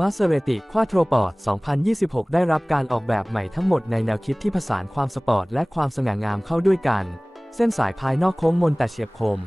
Maserati Quattro Sport 2026 ได้รับการออกแบบใหม่ทั้งหมดในแนวคิดที่ผสานความสปอร์ตและความสง่างามเข้าด้วยกัน เส้นสายภายนอกโค้งมนแต่เฉียบคม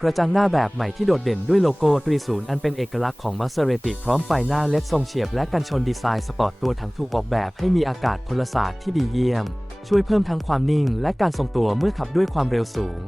กระจังหน้าแบบใหม่ที่โดดเด่นด้วยโลโก้ตรีศูนย์อันเป็นเอกลักษณ์ของ Maserati พร้อมไฟหน้าเล็ดทรงเฉียบและกันชนดีไซน์สปอร์ตตัวถังถูกออกแบบให้มีอากาศพลศาสตร์ที่ดีเยี่ยม ช่วยเพิ่มทั้งความนิ่งและการทรงตัวเมื่อขับด้วยความเร็วสูง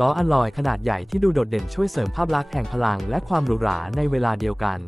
ล้ออัลลอยขนาดใหญ่ที่ดูโดดเด่นช่วยเสริมภาพลักษณ์แห่งพลังและความหรูหราในเวลาเดียวกัน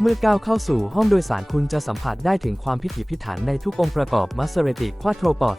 เมื่อก้าวเข้าสู่ห้องโดยสารคุณจะสัมผัสได้ถึงความพิถีพิถันในทุกองค์ประกอบ Maserati Quattro Sport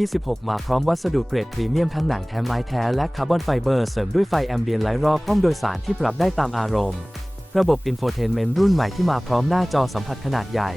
2026 มาพร้อมวัสดุเกรดพรีเมียมทั้งหนังแท้ไม้แท้และคาร์บอนไฟเบอร์เสริมด้วยไฟแอมเบียนไลท์รอบห้องโดยสารที่ปรับได้ตามอารมณ์ ระบบอินโฟเทนเมนต์รุ่นใหม่ที่มาพร้อมหน้าจอสัมผัสขนาดใหญ่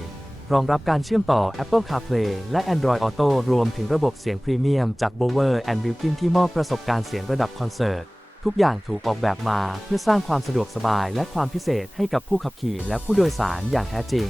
รองรับการเชื่อมต่อ Apple CarPlay และ Android Auto รวมถึงระบบเสียงพรีเมียมจาก Bowers Wilkins ที่มอบประสบการณ์เสียงระดับคอนเสิร์ต ทุกอย่างถูกออกแบบมาเพื่อสร้างความสะดวกสบายและความพิเศษให้กับผู้ขับขี่และผู้โดยสารอย่างแท้จริง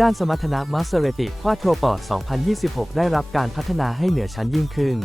ด้านสมรรถนะ Maserati Quattroport 2026 ได้รับการพัฒนาให้เหนือชั้นยิ่งขึ้น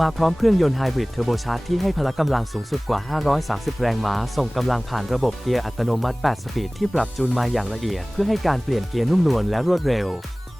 มาพร้อมเครื่องยนต์ไฮบริดเทอร์โบชาร์จที่ให้พละกำลังสูงสุดกว่า 530 แรงม้า ส่งกำลังผ่านระบบเกียร์อัตโนมัติ 8 สปีดที่ปรับจูนมาอย่างละเอียด เพื่อให้การเปลี่ยนเกียร์นุ่มนวลและรวดเร็ว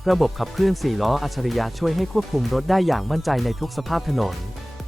ระบบขับเคลื่อน4ล้ออัจฉริยะช่วยให้ควบคุมรถได้อย่างมั่นใจในทุกสภาพถนน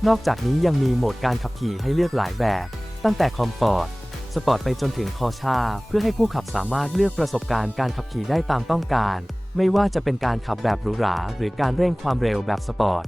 นอกจากนี้ยังมีโหมดการขับขี่ให้เลือกหลายแบบ ตั้งแต่คอมฟอร์ต สปอร์ตไปจนถึงคอชา เพื่อให้ผู้ขับสามารถเลือกประสบการณ์การขับขี่ได้ตามต้องการ ไม่ว่าจะเป็นการขับแบบหรูหรา หรือการเร่งความเร็วแบบสปอร์ต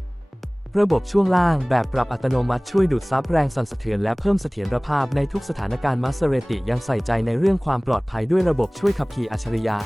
ระบบช่วงล่างแบบปรับอัตโนมัติช่วยดูดซับแรงสั่นสะเทือนและเพิ่มเสถียรภาพในทุกสถานการณ์ Maserati ยังใส่ใจในเรื่องความปลอดภัยด้วยระบบช่วยขับขี่อัจฉริยะ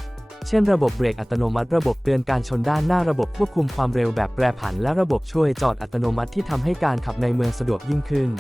เช่นระบบเบรกอัตโนมัติระบบเตือนการชนด้านหน้าระบบควบคุมความเร็วแบบแปรผัน และระบบช่วยจอดอัตโนมัติที่ทำให้การขับในเมืองสะดวกยิ่งขึ้น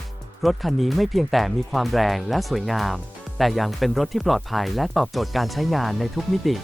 รถคันนี้ไม่เพียงแต่มีความแรงและสวยงาม แต่ยังเป็นรถที่ปลอดภัยและตอบโจทย์การใช้งานในทุกมิติ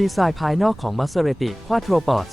ดีไซน์ภายนอกของ Maserati q u a t t r o p o r t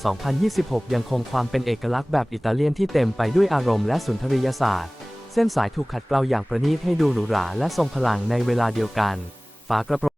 2026 ยังคงความเป็นเอกลักษณ์แบบอิตาเลียนที่เต็มไปด้วยอารมณ์และสุนทรียศาสตร์ เส้นสายถูกขัดเกลาอย่างประณีตให้ดูหรูหราและทรงพลังในเวลาเดียวกัน ฝากระโปรง